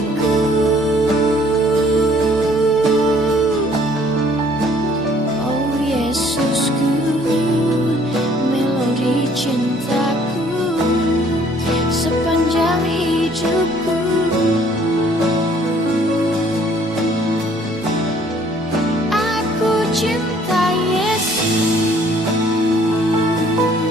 that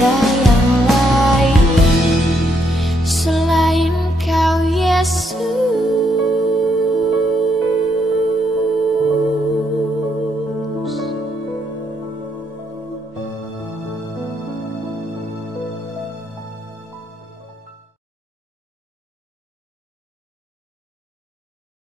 right.